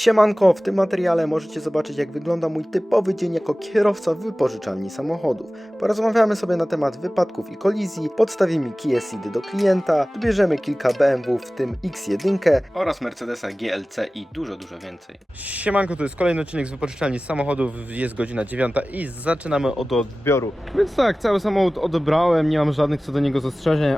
Siemanko, w tym materiale możecie zobaczyć jak wygląda mój typowy dzień jako kierowca wypożyczalni samochodów. Porozmawiamy sobie na temat wypadków i kolizji, podstawimy Kia Ceed do klienta, dobierzemy kilka BMW w tym X1 oraz Mercedesa GLC i dużo, dużo więcej. Siemanko, to jest kolejny odcinek z wypożyczalni samochodów, jest godzina 9 i zaczynamy od odbioru. Więc tak, cały samochód odebrałem, nie mam żadnych co do niego zastrzeżeń,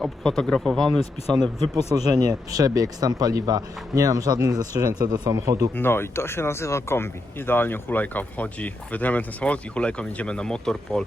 obfotografowany, spisane wyposażenie, przebieg, stan paliwa, nie mam żadnych zastrzeżeń co do samochodu. No i to się nazywa kombi. Idealnie hulajka wchodzi, wydajemy ten samochód i hulajką idziemy na Motorpol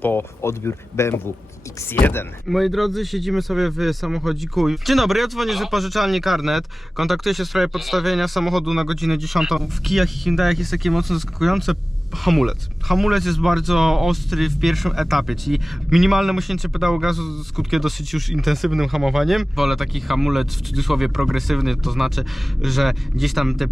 po odbiór BMW X1. Moi drodzy, siedzimy sobie w samochodziku. Dzień dobry, ja dzwonię z wypożyczalni Karnet. Kontaktuję się w sprawie podstawienia samochodu na godzinę 10. W Kijach i Hyundaiach jest takie mocno zaskakujące hamulec. Hamulec jest bardzo ostry w pierwszym etapie, czyli minimalne musięcie pedału gazu skutkuje dosyć już intensywnym hamowaniem. Wolę taki hamulec w cudzysłowie progresywny, to znaczy, że gdzieś tam te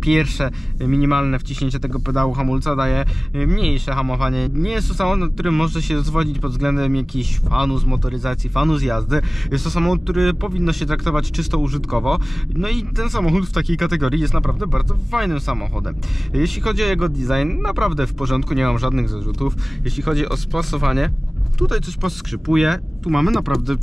pierwsze minimalne wciśnięcie tego pedału hamulca daje mniejsze hamowanie. Nie jest to samochód, który może się zwolnić pod względem jakichś fanu z motoryzacji, fanu z jazdy. Jest to samochód, który powinno się traktować czysto użytkowo. No i ten samochód w takiej kategorii jest naprawdę bardzo fajnym samochodem. Jeśli chodzi o jego design, naprawdę w porządku, nie mam żadnych zarzutów. Jeśli chodzi o spasowanie, tutaj coś poskrzypuje. Tu mamy naprawdę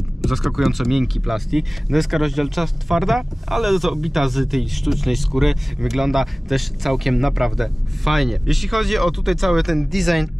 zaskakująco miękki plastik. Deska rozdzielcza twarda, ale obita z tej sztucznej skóry. Wygląda też całkiem naprawdę fajnie. Jeśli chodzi o tutaj cały ten design,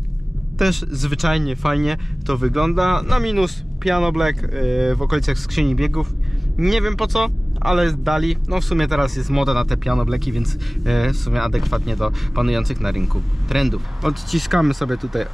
też zwyczajnie fajnie to wygląda. Na minus piano black yy, w okolicach skrzyni biegów. Nie wiem po co, ale dali. No w sumie teraz jest moda na te piano blacki, więc yy, w sumie adekwatnie do panujących na rynku trendów. Odciskamy sobie tutaj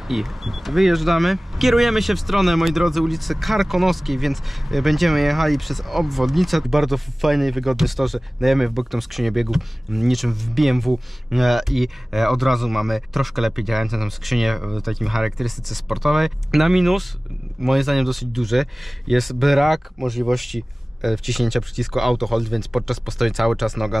i wyjeżdżamy. Kierujemy się w stronę, moi drodzy, ulicy Karkonoskiej, więc e, będziemy jechali przez obwodnicę. Bardzo fajny i wygodny jest to, że dajemy w bok tą skrzynię biegów m, niczym w BMW e, i e, od razu mamy troszkę lepiej działającą tą skrzynię w takim charakterystyce sportowej. Na minus, moim zdaniem dosyć duży, jest brak możliwości e, wciśnięcia przycisku auto hold, więc podczas postoju cały czas noga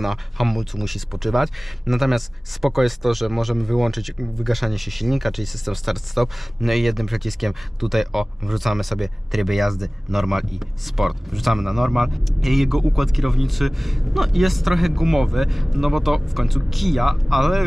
na hamulcu musi spoczywać. Natomiast spoko jest to, że możemy wyłączyć wygaszanie się silnika, czyli system start-stop. No i jednym przyciskiem tutaj o wrzucamy sobie tryby jazdy normal i sport. Wrzucamy na normal. Jego układ kierowniczy no jest trochę gumowy, no bo to w końcu Kia, ale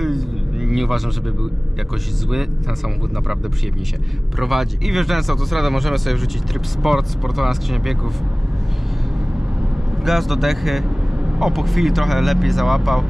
nie uważam, żeby był jakoś zły. Ten samochód naprawdę przyjemnie się prowadzi. I wjeżdżając na autostradę możemy sobie wrzucić tryb sport, sportowa skrzynia biegów, gaz do dechy. O, po chwili trochę lepiej załapał.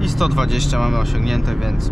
I 120 mamy osiągnięte, więc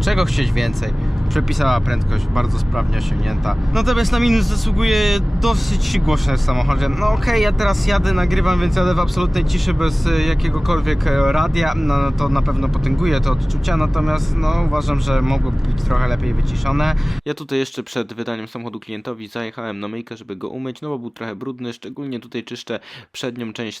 czego chcieć więcej? Przepisała prędkość bardzo sprawnie osiągnięta. Natomiast na minus zasługuje dosyć głośne w samochodzie. No okej, ja teraz jadę, nagrywam, więc jadę w absolutnej ciszy bez e, jakiegokolwiek e, radia. No no to na pewno potęguje te odczucia, natomiast no uważam, że mogłoby być trochę lepiej wyciszone. Ja tutaj jeszcze przed wydaniem samochodu klientowi zajechałem na myjkę, żeby go umyć, no bo był trochę brudny. Szczególnie tutaj czyszczę przednią część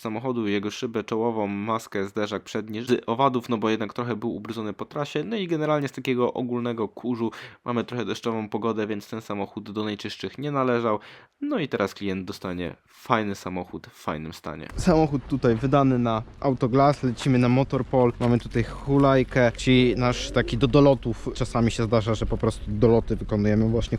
samochodu, jego szybę czołową, maskę, zderzak przedni z owadów, no bo jednak trochę był ubrudzony po trasie. No i generalnie z takiego ogólnego kurzu mamy trochę deszczową pogodę, więc ten samochód do najczystszych nie należał. No i teraz klient dostanie fajny samochód w fajnym stanie. Samochód tutaj wydany na Autoglass, lecimy na Motorpol, mamy tutaj hulajkę, czyli nasz taki do dolotów. Czasami się zdarza, że po prostu doloty wykonujemy właśnie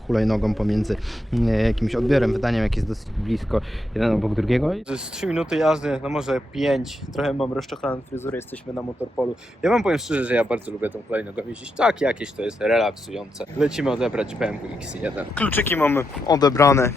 hulajnogą pomiędzy e, jakimś odbiorem, wydaniem, jak jest dosyć blisko jeden obok drugiego. To jest 3 minuty jazdy, no może 5, trochę mam rozczochraną fryzurę, jesteśmy na Motorpolu. Ja wam powiem szczerze, że ja bardzo lubię tą hulajnogą jeździć, tak jakieś to jest relaksujące. Lecimy odebrać BMW X1. Kluczyki mamy odebrane.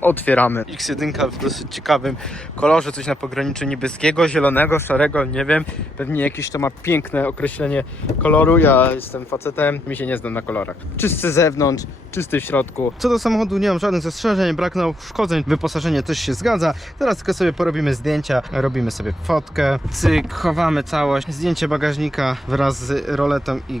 Otwieramy X1 w dosyć ciekawym kolorze, coś na pograniczu niebieskiego, zielonego, szarego, nie wiem. Pewnie jakieś to ma piękne określenie koloru. Ja jestem facetem, mi się nie znam na kolorach. Czysty zewnątrz, czysty w środku. Co do samochodu nie mam żadnych zastrzeżeń, brak uszkodzeń, wyposażenie też się zgadza. Teraz tylko sobie porobimy zdjęcia, robimy sobie fotkę, cyk, chowamy całość. Zdjęcie bagażnika wraz z roletą i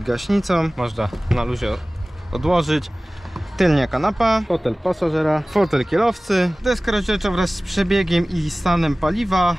gaśnicą. Można na luzie odłożyć. Tylnia kanapa, fotel pasażera, fotel kierowcy, deska rozdzielcza wraz z przebiegiem i stanem paliwa.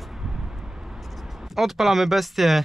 Odpalamy bestię.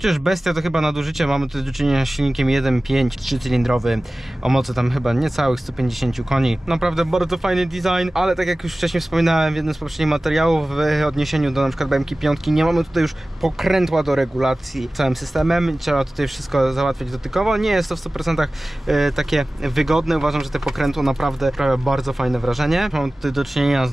Chociaż bestia to chyba nadużycie, mamy tutaj do czynienia z silnikiem 1.5, 3-cylindrowy o mocy tam chyba niecałych 150 koni. Naprawdę bardzo fajny design, ale tak jak już wcześniej wspominałem w jednym z poprzednich materiałów, w odniesieniu do na przykład BMK 5 nie mamy tutaj już pokrętła do regulacji całym systemem, trzeba tutaj wszystko załatwiać dotykowo. Nie jest to w 100% e, takie wygodne, uważam, że te pokrętło naprawdę sprawia bardzo fajne wrażenie. Mam tutaj do czynienia z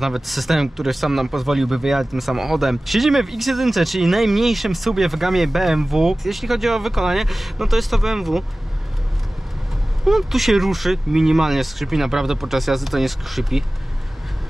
nawet systemem, który sam nam pozwoliłby wyjechać tym samochodem. Siedzimy w X1, czyli najmniejszym subie w gamie BMW. Jeśli chodzi o wykonanie, no to jest to BMW no, tu się ruszy, minimalnie skrzypi, naprawdę podczas jazdy to nie skrzypi.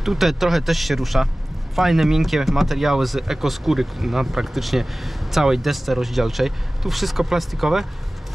Tutaj trochę też się rusza. Fajne, miękkie materiały z ekoskóry na praktycznie całej desce rozdzielczej. Tu wszystko plastikowe,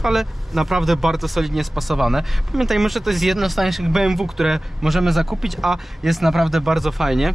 ale naprawdę bardzo solidnie spasowane. Pamiętajmy, że to jest jedno z tańszych BMW, które możemy zakupić, a jest naprawdę bardzo fajnie.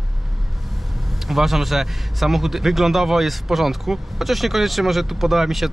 Uważam, że samochód wyglądowo jest w porządku, chociaż niekoniecznie może tu podoba mi się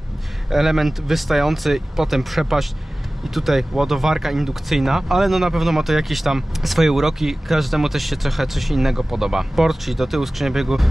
element wystający potem przepaść i tutaj ładowarka indukcyjna, ale no na pewno ma to jakieś tam swoje uroki, każdemu też się trochę coś innego podoba. Port, czyli do tyłu skrzynia biegów.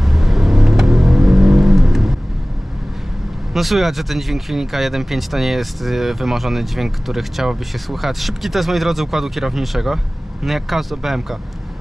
No słychać, że ten dźwięk silnika 1.5 to nie jest y, wymarzony dźwięk, który chciałoby się słuchać. Szybki test, moi drodzy, układu kierowniczego. No jak każda BMK.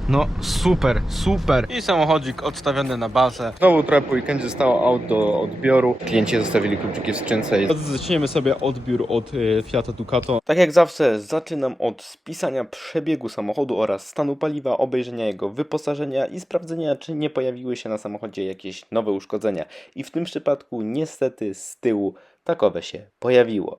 No super, super. I samochodzik odstawiony na bazę. Znowu trochę po weekendzie zostało aut do odbioru. Klienci zostawili kluczyki w skrzynce. I... Zaczniemy sobie odbiór od y, Fiata Ducato. Tak jak zawsze zaczynam od spisania przebiegu samochodu oraz stanu paliwa, obejrzenia jego wyposażenia i sprawdzenia czy nie pojawiły się na samochodzie jakieś nowe uszkodzenia. I w tym przypadku niestety z tyłu takowe się pojawiło.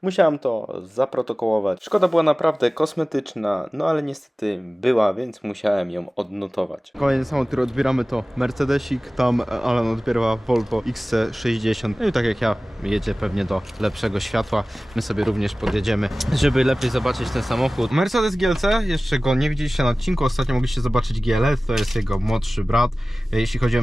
Musiałam to zaprotokołować. Szkoda była naprawdę kosmetyczna, no ale niestety była, więc musiałem ją odnotować. Kolejny samochód, który odbieramy to Mercedesik, tam Alan odbiera Volvo XC60. No i tak jak ja, jedzie pewnie do lepszego światła. My sobie również podjedziemy, żeby lepiej zobaczyć ten samochód. Mercedes GLC, jeszcze go nie widzieliście na odcinku, ostatnio mogliście zobaczyć GLS, to jest jego młodszy brat. Jeśli chodzi o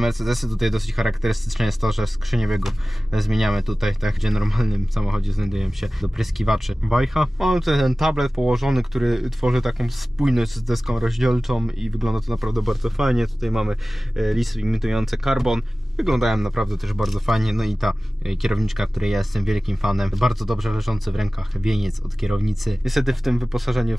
Mercedesy, tutaj dosyć charakterystyczne jest to, że skrzynię biegów zmieniamy tutaj, tak gdzie normalnym samochodzie znajdują się dopryskiwacze Wajcha. Mamy tutaj ten tablet położony, który tworzy taką spójność z deską rozdzielczą i wygląda to naprawdę bardzo fajnie. Tutaj mamy e, listy imitujące karbon. Wyglądają naprawdę też bardzo fajnie. No i ta e, kierowniczka, której ja jestem wielkim fanem. Bardzo dobrze leżący w rękach wieniec od kierownicy. Niestety w tym wyposażeniu,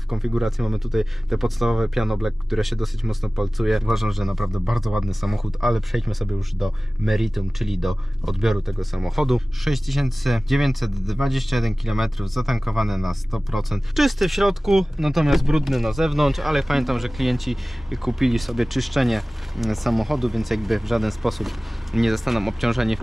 w konfiguracji mamy tutaj te podstawowe piano black, które się dosyć mocno palcuje. Uważam, że naprawdę bardzo ładny samochód, ale przejdźmy sobie już do meritum, czyli do odbioru tego samochodu. 6921 km zatankowane na 100%. Czysty w środku, natomiast brudny na zewnątrz, ale pamiętam, że klienci kupili sobie czyszczenie mm, samochodu, więc jakby w żaden sposób nie zostaną obciążeni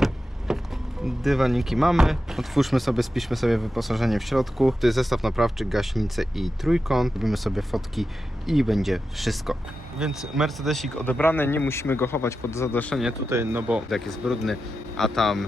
dywaniki mamy. Otwórzmy sobie, spiszmy sobie wyposażenie w środku. To jest zestaw naprawczy, gaśnice i trójkąt. Robimy sobie fotki i będzie wszystko. Więc Mercedesik odebrany, nie musimy go chować pod zadaszenie tutaj, no bo tak jest brudny, a tam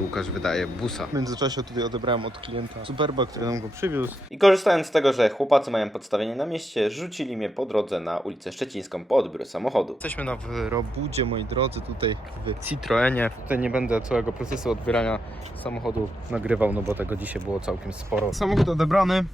Łukasz wydaje busa. W międzyczasie tutaj odebrałem od klienta Superba, który nam go przywiózł. I korzystając z tego, że chłopacy mają podstawienie na mieście, rzucili mnie po drodze na ulicę Szczecińską po odbiór samochodu. Jesteśmy na Robudzie, moi drodzy, tutaj w Citroenie. Tutaj nie będę całego procesu odbierania samochodu nagrywał, no bo tego dzisiaj było całkiem sporo. Samochód odebrany.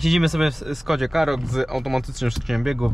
Siedzimy sobie w Skodzie Karok z automatycznym skrzynią biegów.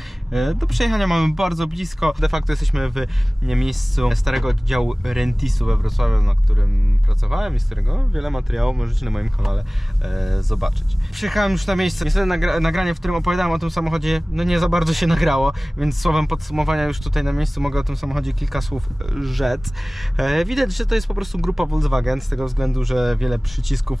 E, Do przejechania mamy bardzo blisko. De facto jesteśmy w miejscu starego oddziału Rentisu we Wrocławiu, na którym pracowałem i z którego wiele materiałów możecie na moim kanale e, zobaczyć. Przyjechałem już na miejsce. Niestety nagra nagranie, w którym opowiadałem o tym samochodzie, no nie za bardzo się nagrało, więc słowem podsumowania już tutaj na miejscu mogę o tym samochodzie kilka słów rzec. E, widać, że to jest po prostu grupa Volkswagen, z tego względu, że wiele przycisków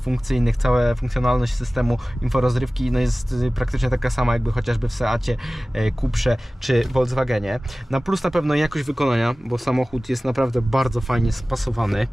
funkcyjnych, cała funkcjonalność systemu inforozrywki no jest y, praktycznie taka sama jakby chociażby w Seacie, e, Cuprze czy Volkswagenie. Na plus na pewno jakość wykonania, bo samochód jest naprawdę bardzo fajnie spasowany.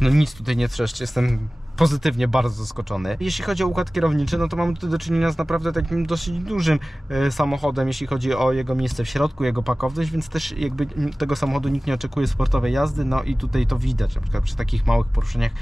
No nic tutaj nie trzeszczy, jestem pozytywnie bardzo zaskoczony. Jeśli chodzi o układ kierowniczy, no to mamy tutaj do czynienia z naprawdę takim dosyć dużym e, samochodem, jeśli chodzi o jego miejsce w środku, jego pakowność, więc też jakby tego samochodu nikt nie oczekuje sportowej jazdy, no i tutaj to widać, na przykład przy takich małych poruszeniach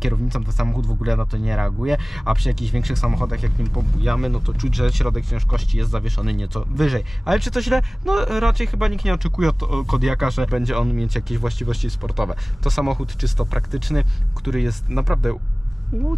kierownicą ten samochód w ogóle na to nie reaguje, a przy jakichś większych samochodach, jak nim pobujamy, no to czuć, że środek ciężkości jest zawieszony nieco wyżej. Ale czy to źle? No raczej chyba nikt nie oczekuje od od Kodiaka, że będzie on mieć jakieś właściwości sportowe. To samochód czysto praktyczny, który jest naprawdę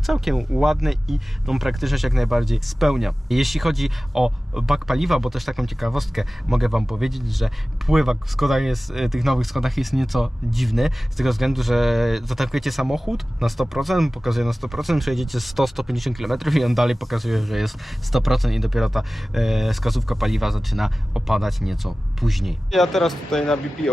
całkiem ładny i tą praktyczność jak najbardziej spełnia. Jeśli chodzi o bak paliwa, bo też taką ciekawostkę mogę Wam powiedzieć, że pływak w Skodach jest, e, tych nowych Skodach jest nieco dziwny, z tego względu, że zatankujecie samochód na 100%, pokazuje na 100%, przejedziecie 100-150 km i on dalej pokazuje, że jest 100% i dopiero ta e, wskazówka paliwa zaczyna opadać nieco później. Ja teraz tutaj na BP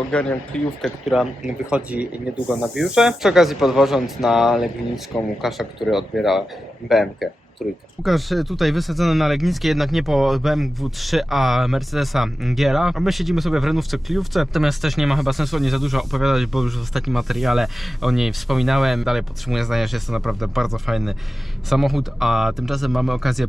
ogarniam kryjówkę, która wychodzi niedługo na biurze. Przy okazji podwożąc na Legnicką Łukasza, który odbiera BMK. Trójkę. Łukasz e, tutaj wysadzony na Legnickie, jednak nie po BMW 3, a Mercedesa Giera. A my siedzimy sobie w renówce Kliówce, natomiast też nie ma chyba sensu o niej za dużo opowiadać, bo już w ostatnim materiale o niej wspominałem. Dalej podtrzymuję zdanie, że jest to naprawdę bardzo fajny samochód, a tymczasem mamy okazję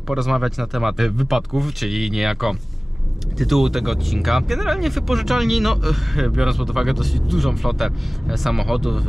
porozmawiać na temat e, wypadków, czyli niejako tytułu tego odcinka. Generalnie wypożyczalni, no eh, biorąc pod uwagę dosyć dużą flotę e, samochodów,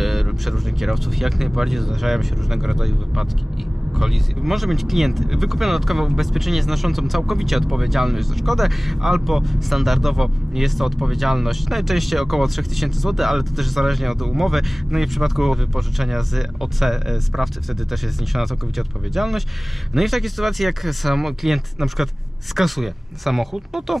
e, przeróżnych kierowców, jak najbardziej zdarzają się różnego rodzaju wypadki i kolizje. Może być klient wykupiony dodatkowe ubezpieczenie znoszącą całkowicie odpowiedzialność za szkodę, albo standardowo jest to odpowiedzialność najczęściej około 3000 zł, ale to też zależnie od umowy. No i w przypadku wypożyczenia z OC e, sprawcy wtedy też jest zniesiona całkowicie odpowiedzialność. No i w takiej sytuacji, jak sam klient na przykład skasuje samochód, no to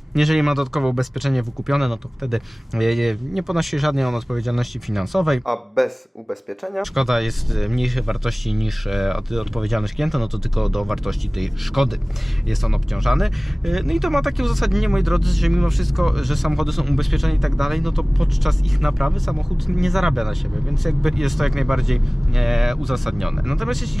jeżeli ma dodatkowe ubezpieczenie wykupione, no to wtedy e, nie ponosi żadnej on odpowiedzialności finansowej. A bez ubezpieczenia szkoda jest e, mniejszej wartości niż e, od- odpowiedzialność klienta, no to tylko do wartości tej szkody jest on obciążany. E, No i to ma takie uzasadnienie, moi drodzy, że mimo wszystko, że samochody są ubezpieczone i tak dalej, no to podczas ich naprawy samochód nie zarabia na siebie, więc jakby jest to jak najbardziej e, uzasadnione. Natomiast jeśli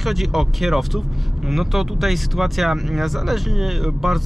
chodzi o kierowców, no to tutaj sytuacja zależy bardzo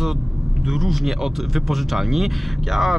różnie od wypożyczalni. Ja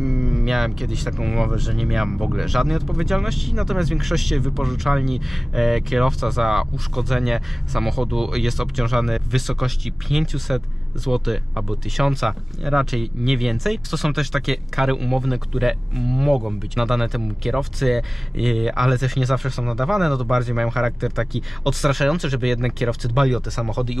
miałem kiedyś taką umowę, że nie miałem w ogóle żadnej odpowiedzialności, natomiast w większości wypożyczalni e, kierowca za uszkodzenie samochodu jest obciążany w wysokości 500 zł albo 1000, raczej nie więcej. To są też takie kary umowne, które mogą być nadane temu kierowcy, yy, ale też nie zawsze są nadawane, no to bardziej mają charakter taki odstraszający, żeby jednak kierowcy dbali o te samochody i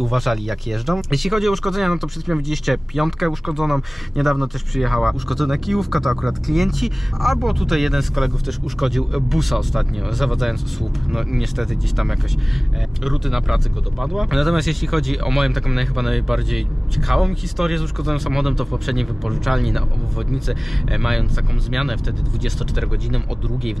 uważali jak jeżdżą. Jeśli chodzi o uszkodzenia, no to przed chwilą widzieliście piątkę uszkodzoną, niedawno też przyjechała uszkodzona kijówka, to akurat klienci, albo tutaj jeden z kolegów też uszkodził busa ostatnio, zawadzając słup. No niestety gdzieś tam jakaś e, rutyna pracy go dopadła. Natomiast jeśli chodzi o moją taką naj, chyba najbardziej ciekawą historię z uszkodzonym samochodem, to w poprzedniej wypożyczalni na obwodnicy, e, mając taką zmianę wtedy 24 godziny o drugiej w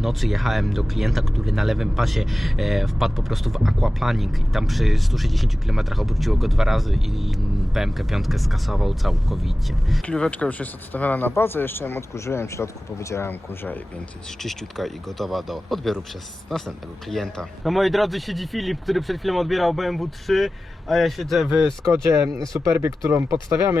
nocy jechałem do klienta, który na lewym pasie e, wpadł po prostu w aquaplaning i tam przy 160 km obróciło go dwa razy i BMK 5 skasował całkowicie. Klióweczka już jest odstawiona na bazę, jeszcze ją odkurzyłem w środku, powycierałem kurze, więc jest czyściutka i gotowa do odbioru przez następnego klienta. No moi drodzy, siedzi Filip, który przed chwilą odbierał BMW 3, a ja siedzę w Skodzie Superbie, którą podstawiamy,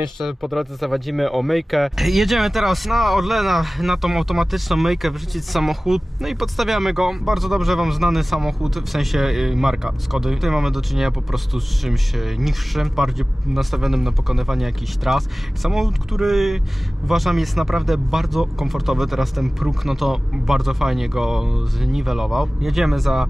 jeszcze po drodze zawadzimy o myjkę. Jedziemy teraz na Orlena, na tą automatyczną myjkę, wrzucić samochód, no i podstawiamy go. Bardzo dobrze Wam znany samochód, w sensie y, marka Skody. Tutaj mamy do czynienia po prostu z czymś y, niższym, bardziej nastawionym na pokonywanie jakichś tras. Samochód, który uważam jest naprawdę bardzo komfortowy. Teraz ten próg, no to bardzo fajnie go zniwelował. Jedziemy za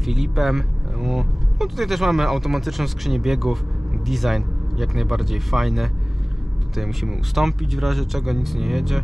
Filipem. No tutaj też mamy automatyczną skrzynię biegów, design jak najbardziej fajny. Tutaj musimy ustąpić w razie czego nic nie jedzie.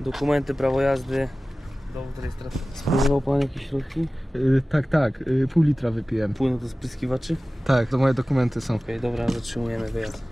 Dokumenty, prawo jazdy, dowód rejestracji. Spożywał pan jakieś środki? Yy, tak, tak, yy, pół litra wypiłem. Płynu do spryskiwaczy? Tak, to moje dokumenty są. Okej, dobra, zatrzymujemy wyjazd.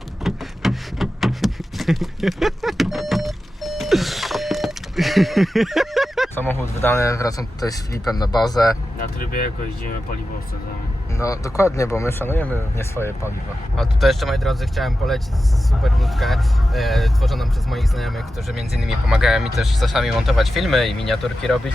Samochód wydany, wracam tutaj z Filipem na bazę. Na trybie jako jeździmy paliwo wsadzamy. No dokładnie, bo my szanujemy nie swoje paliwo. A tutaj jeszcze moi drodzy chciałem polecić super nutkę e, tworzoną przez moich znajomych, którzy między innymi pomagają mi też czasami montować filmy i miniaturki robić.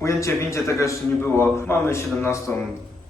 Ujęcie w windzie tego jeszcze nie było. Mamy 17,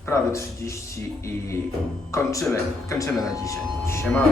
prawie 30 i kończymy, kończymy na dzisiaj. Siema.